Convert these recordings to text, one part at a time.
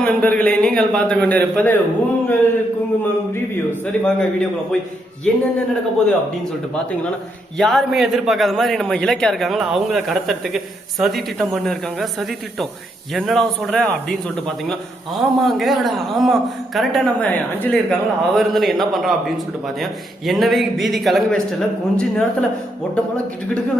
வணக்கம் நண்பர்களே நீங்கள் பார்த்து கொண்டிருப்பது உங்கள் குங்குமம் ரிவ்யூ சரி வாங்க வீடியோக்குள்ள போய் என்னென்ன நடக்க போகுது அப்படின்னு சொல்லிட்டு பார்த்தீங்கன்னா யாருமே எதிர்பார்க்காத மாதிரி நம்ம இலக்கியா இருக்காங்களா? அவங்கள கடத்துறதுக்கு சதி திட்டம் பண்ண இருக்காங்க சதி திட்டம். என்னடா சொல்ற அப்படின்னு சொல்லிட்டு பாத்தீங்கன்னா ஆமாங்க அட ஆமா. கரெக்டா நம்ம அஞ்சலி இருக்காங்களா? அவர் இருந்து என்ன பண்றா அப்படின்னு சொல்லிட்டு பாத்தீங்கன்னா என்னவே பீதி கலங்க வச்சிட்டல கொஞ்ச நேரத்துல ஒட்டமெல்லாம் கிட்டுக்கிட்டுக்க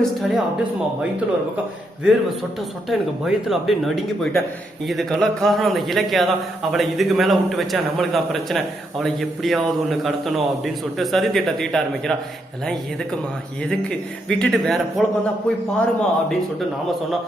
வச்சிட்டாலே அப்படியே சும்மா பயத்துல ஒரு பக்கம் வேர்வை சொட்ட சொட்ட எனக்கு பயத்துல அப்படியே நடுங்கி போயிட்டேன். இதுக்கெல்லாம் காரணம் அந்த இலக்கிய கிடைக்காதான் அவளை இதுக்கு மேல விட்டு வச்சா நம்மளுக்கு தான் பிரச்சனை. அவளை எப்படியாவது ஒண்ணு கடத்தணும் அப்படின்னு சொல்லிட்டு சரி திட்ட தீட்ட ஆரம்பிக்கிறான் இதெல்லாம் எதுக்குமா? எதுக்கு? விட்டுட்டு வேற போல வந்தா போய் பாருமா அப்படின்னு சொல்லிட்டு நாம சொன்னோம்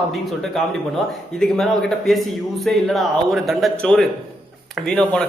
அப்படின்னு சொல்லிட்டு காமெடி பண்ணுவா. இதுக்கு மேல அவகிட்ட பேசி யூஸே இல்லடா அவரு தண்டச்சோறு. வீணா போன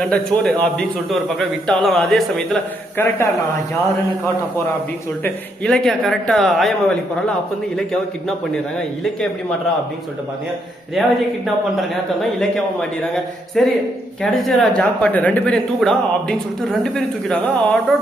தண்டச்சோறு அப்படின்னு சொல்லிட்டு ஒரு பக்கம் விட்டாலும் அதே சமயத்தில் கரெக்டாக நான் யாருன்னு காட்ட போகிறேன் அப்படின்னு சொல்லிட்டு இலக்கியா கரெக்டாக ஆயம வேலைக்கு போகிறாள் அப்போ வந்து இலக்கியாவை கிட்னாப் பண்ணிடுறாங்க. இலக்கியா எப்படி மாட்றா அப்படின்னு சொல்லிட்டு பார்த்தீங்கன்னா ரேவதியை கிட்னாப் பண்ணுற நேரத்தில் தான் இலக்கியாவை மாட்டிடுறாங்க. சரி கிடைச்சிடா ஜாப் பாட்டு ரெண்டு பேரையும் தூக்குடா அப்படின்னு சொல்லிட்டு ரெண்டு பேரும் தூக்கிட்டாங்க ஆட்டோ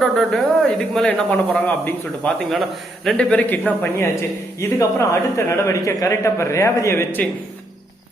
இதுக்கு மேலே என்ன பண்ண போகிறாங்க அப்படின்னு சொல்லிட்டு பாத்தீங்கன்னா ரெண்டு பேரும் கிட்னாப் பண்ணியாச்சு. இதுக்கப்புறம் அடுத்த நடவடிக்கை கரெக்டாக இப்போ ரேவதியை வச்சு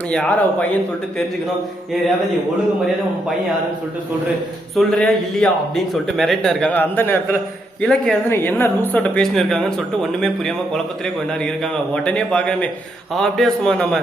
யார் அவன் பையன் சொல்லிட்டு தெரிஞ்சுக்கணும்? ஏ ரேவதி ஒழுங்கு மரியாதை உன் பையன் யாருன்னு சொல்லிட்டு சொல்ற. சொல்றியா இல்லையா அப்படின்னு சொல்லிட்டு மிரட்டின இருக்காங்க. அந்த நேரத்தில் இலக்கிய வந்து என்ன லூசோட்ட பேசினு இருக்காங்கன்னு சொல்லிட்டு ஒண்ணுமே புரியாம குழப்பத்திலே கொஞ்ச நேரம் இருக்காங்க. உடனே பார்க்கணுமே. அப்படியே சும்மா நம்ம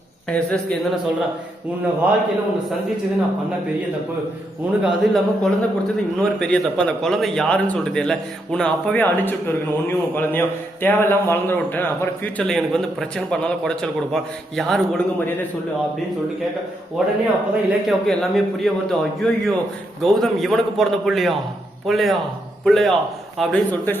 எஸ்எஸ்கே என்ன சொல்றான் உன்னை வாழ்க்கையில உன்னை சந்திச்சது நான் பண்ண பெரிய தப்பு. உனக்கு அது இல்லாம குழந்தை கொடுத்தது இன்னொரு பெரிய தப்பு. அந்த குழந்தை யாருன்னு சொல்லிட்டு தெரியல உன்னை அப்பவே அழிச்சு விட்டு இருக்கணும் உன்னையும் உன் குழந்தையும். தேவையில்லாம வளர்ந்து விட்டேன் அப்புறம் ஃபியூச்சர்ல எனக்கு வந்து பிரச்சனை பண்ணாலும் குறைச்சல் கொடுப்பான். யாரு ஒழுங்கு மரியாதை சொல்லு அப்படின்னு சொல்லிட்டு கேட்க உடனே அப்பதான் இலக்கியாவுக்கு எல்லாமே புரிய வருது ஐயோ ஐயோ கௌதம் இவனுக்கு பிறந்த புள்ளையா? புள்ளையா? பிள்ளையா? அப்படின்னு சொல்லிட்டு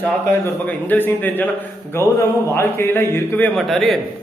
ஷாக்காக ஆகுது ஒரு பக்கம். இந்த விஷயம் தெரிஞ்சானா கௌதமும் வாழ்க்கையில இருக்கவே மாட்டாரு.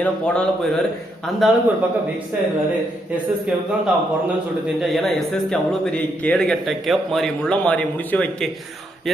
ஏன்னா போனாலும் போயிடுவாரு. அந்த அளவுக்கு ஒரு பக்கம் வெக்ஸ் ஆயிடுறாரு எஸ்எஸ்கேவுக்கு தான் தான் பிறந்தேன்னு சொல்லிட்டு தெரிஞ்சா ஏன்னா எஸ்எஸ்கே அவ்வளோ பெரிய கேடு கெட்ட கேப் மாதிரி முள்ள மாதிரி முடிச்சு வைக்க.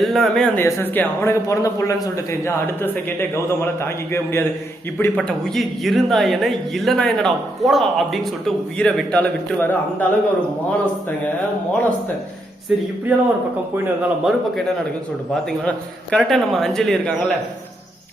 எல்லாமே அந்த எஸ்எஸ்கே அவனுக்கு பிறந்த புள்ளன்னு சொல்லிட்டு தெரிஞ்சா அடுத்த செகண்டே கௌதமால தாங்கிக்கவே முடியாது. இப்படிப்பட்ட உயிர் இருந்தா என்ன இல்லைனா என்னடா போடா அப்படின்னு சொல்லிட்டு உயிரை விட்டாலும் விட்டுருவாரு. அந்த அளவுக்கு அவர் மானஸ்தங்க மானஸ்தன். சரி இப்படியெல்லாம் ஒரு பக்கம் போயிட்டு இருந்தாலும் மறுபக்கம் என்ன நடக்குன்னு சொல்லிட்டு பார்த்தீங்கன்னா கரெக்டாக நம்ம அஞ்சலி இருக்காங்கல்ல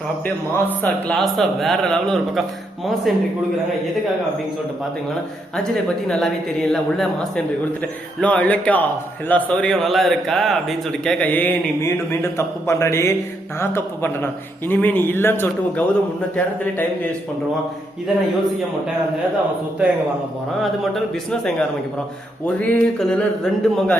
அப்படியே மாசா கிளாஸா வேற லெவலில் ஒரு பக்கம் மாஸ் என்ட்ரி கொடுக்குறாங்க. எதுக்காக அப்படின்னு சொல்லிட்டு பார்த்தீங்கன்னா அஜிலை பத்தி நல்லாவே தெரியல. உள்ள மாஸ் என்ட்ரி கொடுத்துட்டு நான் இல்லக்கா எல்லா சௌரியம் நல்லா இருக்கா? அப்படின்னு சொல்லிட்டு கேட்க ஏ நீ மீண்டும் மீண்டும் தப்பு பண்றடே. நான் தப்பு பண்றேனா? இனிமே நீ இல்லைன்னு சொல்லிட்டு கௌதம் முன்ன தேரத்திலே டைம் வேஸ்ட் பண்றான் இதை நான் யோசிக்க மாட்டேன். அந்த நேரத்தில் அவன் சொத்தை எங்க வாங்க போறான்? அது மட்டும் பிசினஸ் எங்க ஆரம்பிக்க போறான்? ஒரே கல்லுல ரெண்டு மங்கா.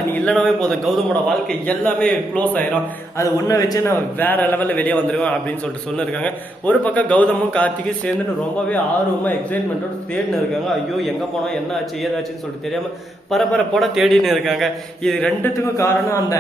நீ இல்லைனாவே போதும். கௌதமோட வாழ்க்கை எல்லாமே க்ளோஸ் ஆயிரும். அது ஒன்றை வச்சு நான் வேற லெவல்ல வெளியே வந்துருவேன் அப்படின்னு சொல்லிட்டு சொல்லிருக்காங்க ஒரு பக்கம் கௌதமும் கார்த்திகும் சேர்ந்துட்டு ரொம்பவே ஆர்வமாக எக்ஸைட்மெண்ட்டோட தேடினு இருக்காங்க. ஐயோ எங்கே போனோம்? என்ன ஆச்சு? ஏதாச்சுன்னு சொல்லிட்டு தெரியாமல் பரபரப்போட தேடின்னு இருக்காங்க. இது ரெண்டுத்துக்கும் காரணம் அந்த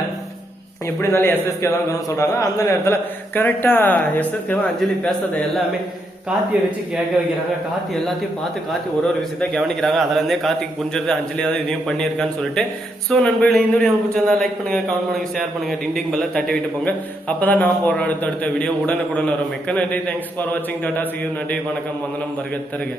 எப்படி இருந்தாலும் எஸ்எஸ்கே தான் இருக்கணும்னு அந்த நேரத்தில் கரெக்டாக எஸ்எஸ்கே அஞ்சலி பேசுறது எல்லாமே. கார்த்தியை வச்சு கேட்க வைக்கிறாங்க. கார்த்தி எல்லாத்தையும் பார்த்து கார்த்தி ஒரு ஒரு விஷயத்த கவனிக்கிறாங்க. அதுல இருந்தே கார்த்திக் புரிஞ்சது அஞ்சலி ஏதாவது இதையும் பண்ணியிருக்கான்னு சொல்லிட்டு. ஸோ நண்பர்களே இந்த வீடியோ பிடிச்சிருந்தா லைக் பண்ணுங்க கமெண்ட் பண்ணுங்க ஷேர் பண்ணுங்க டிண்டிங் பெல்ல தட்டி விட்டு போங்க. அப்பதான் நான் போற அடுத்த அடுத்த வீடியோ உடனுக்குடன் வரும். மிக்க நன்றி. தேங்க்ஸ் ஃபார் வாட்சிங் டாடா சி நன்றி. வணக்கம். வந்தனம் வருக தருக.